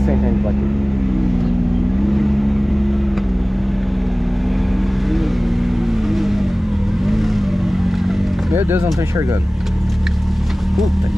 60 indo pra aqui. Meu Deus, eu não tô enxergando. Puta.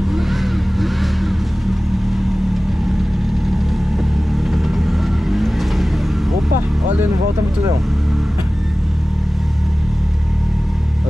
Opa, olha, não volta muito não.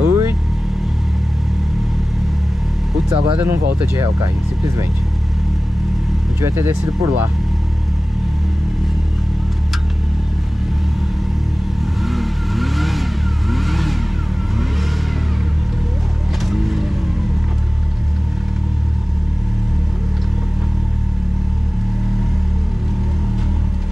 Ui. Putz, agora não volta de ré o carrinho, simplesmente. A gente vai ter descido por lá.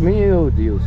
Meu Deus.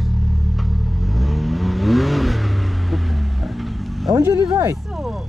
Onde ele vai? Isso.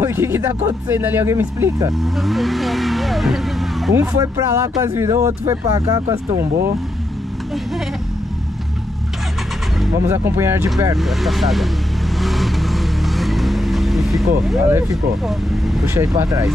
o que que tá acontecendo ali? Alguém me explica? Um foi pra lá, quase virou, outro foi pra cá, quase tombou. Vamos acompanhar de perto a passada. E ficou, valeu, ficou. Puxa ele pra trás.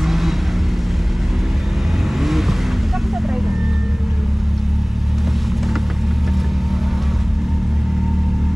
Fica muito atrás. né?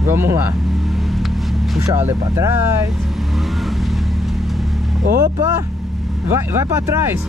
Vamos lá. Puxa o Ale pra trás. Opa! Vai, vai pra trás.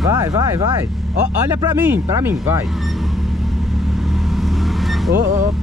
Vai, vai, vai. Ó, olha pra mim, pra mim, vai. Ô, ô.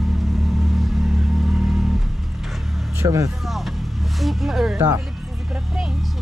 Deixa eu ver. Tá. Ele precisa ir pra frente.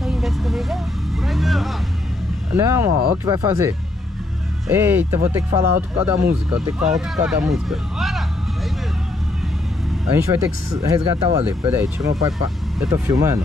O vai escorregar. Não, ó, o que vai fazer. Eita, vou ter que falar alto por causa da música. Vou ter que falar alto por causa da música. A gente vai ter que resgatar o Ale. Pera aí, deixa meu pai. Pa... Eu tô filmando?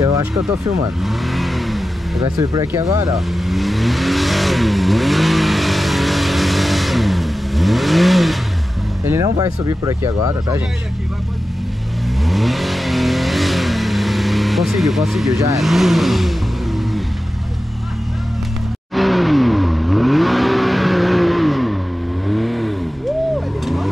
Eu acho que eu tô filmando. Ele vai subir por aqui agora, ó. Ele não vai subir por aqui agora, tá, gente? Conseguiu, conseguiu, já era.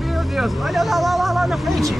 Meu Deus, olha lá, lá, lá, lá na frente.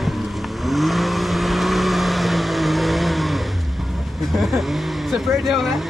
Você perdeu, né?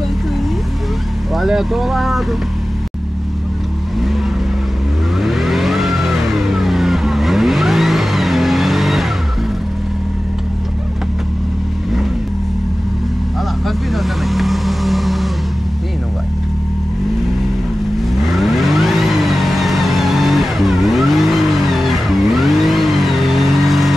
Enquanto isso, Olha, eu tô ao lado. Olha lá, quase virou também. Ih, não vai.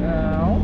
Não.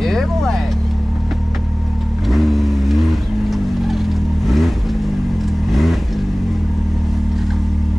Aê, moleque.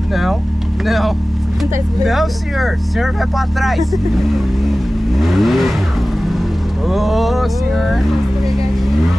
Não, não, não tá escorregando. não, senhor. O senhor vai pra trás. Ô, senhor. Tá escorregadinho.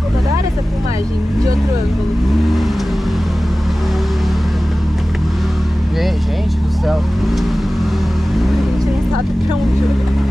Pô, toda hora essa filmagem de outro ângulo. Gente, gente do céu. A gente nem sabe pra onde olhar.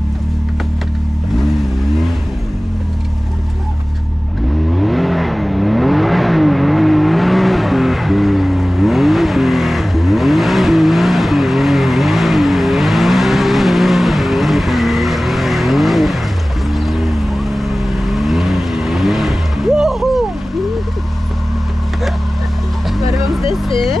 Agora vamos descer.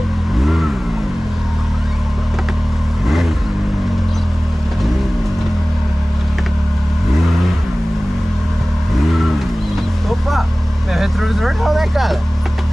retrovisor não, né, cara?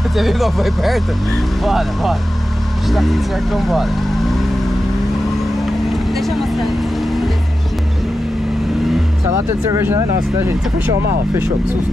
Você perto? Bora, bora. Está tudo certo, então bora. Deixa eu mostrar. Essa lata de cerveja não é nossa, tá, gente? Você fechou a mala? Fechou, que susto.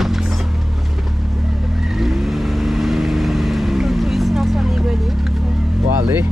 Ups. Enquanto isso, nosso amigo ali. O Ale.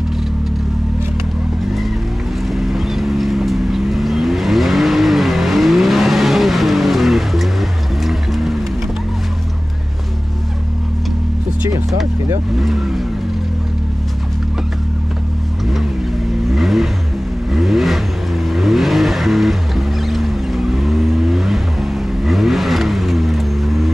Sustinho só, entendeu?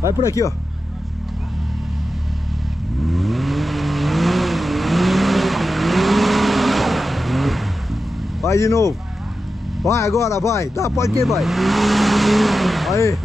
Vai por aqui, ó. Vai de novo. Vai agora, vai. Dá, pode que vai. Aí,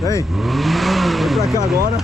vem. Vem pra cá agora.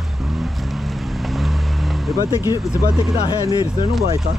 Você vai ter que, você vai ter que dar ré nele, senão não vai, tá?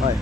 Vai.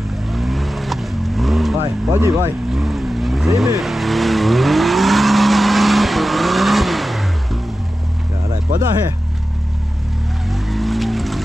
Vai, pode ir, vai. Vem mesmo. Pode dar ré.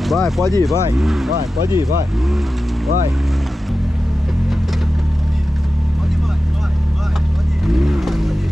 Vai, pode ir, vai. Vai, pode ir, vai. Vai. Pode ir, vai, vai, vai, pode ir. Pode ir.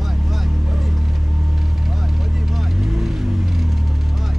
Vai, vai, pode ir. Vai, pode ir, vai. Vai.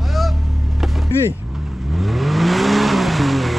Vai, ó. Vem.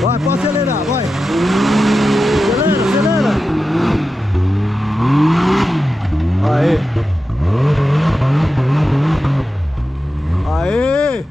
Vai, pode acelerar, vai. Acelera, acelera. Aê! Aê!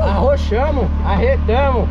Arrochamos, arretamos.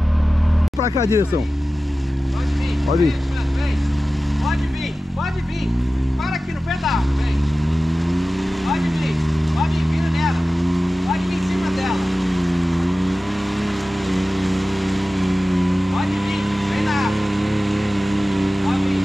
Pra cá a direção. Pode vir. Pode ir. Vem. Pode vir. Pode vir. Para aqui no pedal. Vem. Pode vir. Pode ir. Vira nela. Pode vir em cima dela. Pode vir. Vem na água. Pode vir.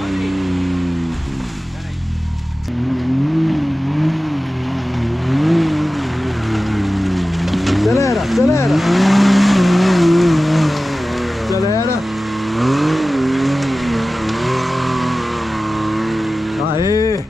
Pode vir. Pera aí. Acelera, acelera. Acelera. Aê!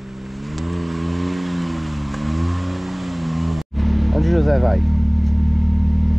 Onde o José vai?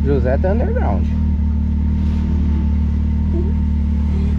José tá underground.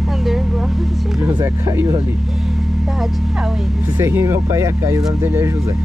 Underground. José caiu ali. Tá radical ele. Se você rir, meu pai ia cair. O nome dele é José.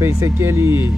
Pensei que ele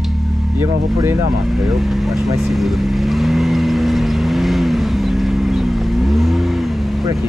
ia, mas vou por aí na mata. Eu acho mais seguro. Por aqui.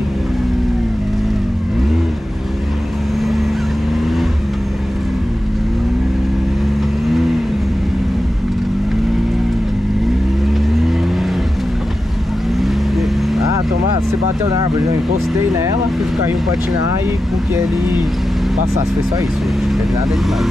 Ah, Tomás, você bateu na árvore. Eu encostei nela, fiz o carrinho patinar e com que ele passasse. Foi só isso. Não nada demais.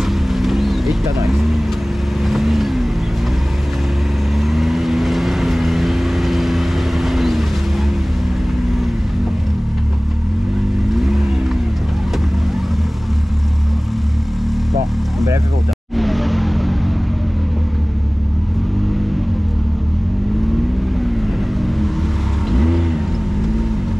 Eita, nós. Em breve voltamos.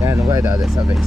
É, não vai dar dessa vez.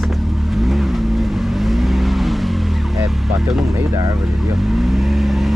É, bateu no meio da árvore ali, ó.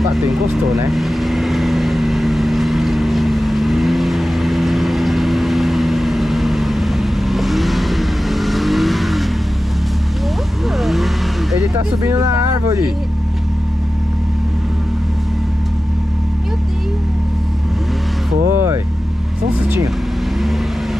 Bateu, encostou, né? Nossa! Ele tá subindo na árvore. Meu Deus! Foi. Só um sustinho.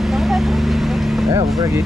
Não vai conseguir. É, eu vou por aqui.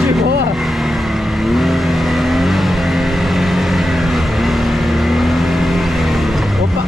De boa. Opa.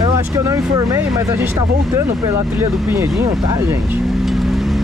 Eu acho que eu não informei, mas a gente gente tá voltando pela trilha do Pinheirinho, tá, gente?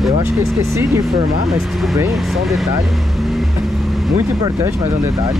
Eu acho que eu esqueci de informar, mas tudo bem, só um detalhe. Muito importante, mas é um detalhe.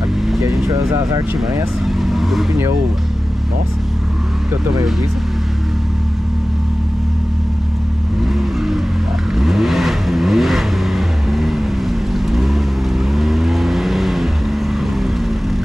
Aqui a gente vai usar as artimanhas do pneu. Nossa, que eu tô meio liso.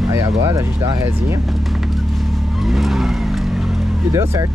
Aí agora a gente dá uma resinha. E deu certo.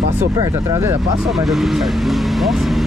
Passou perto a traseira? Passou, mas deu tudo certo. Nossa.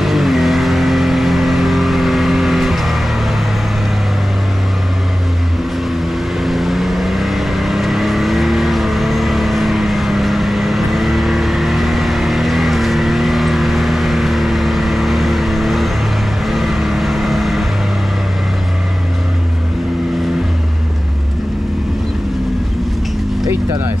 Eita, nós.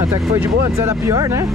Até que foi de boa, antes era pior, né?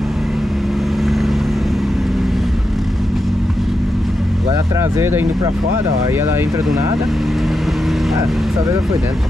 Agora a traseira indo pra fora, ó, aí ela entra do nada. Ah, dessa vez ela foi dentro.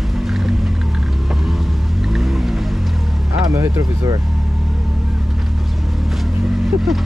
Ah, meu retrovisor.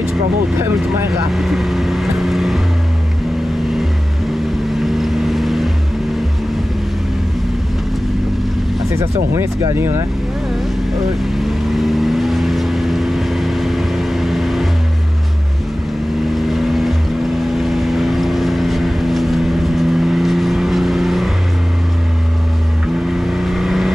Gente, pra voltar é muito mais rápido. A sensação ruim esse galinho, né?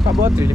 Acabou a trilha.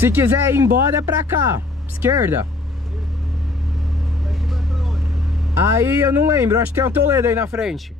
Se quiser ir embora é pra cá, esquerda. Aí eu não lembro, acho que tem um Toledo aí na frente.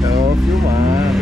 Tô filmando.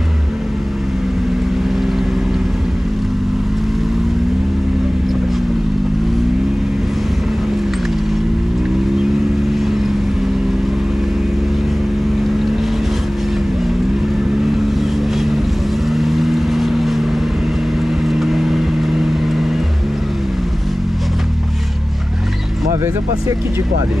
Uma vez eu passei aqui de quadrilha.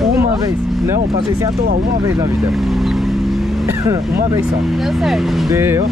Uma vez. Não, passei sem atolar uma vez na vida. uma vez só. Deu certo. Deu.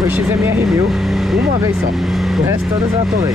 Foi XMR 1000. Uma vez só. O resto todas eu atolei.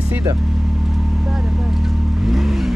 Descida? Bora, bora.